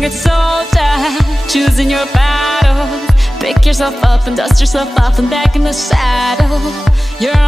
foot soldier, choosing your battles. Pick yourself up and dust yourself off and back in the saddle. You're on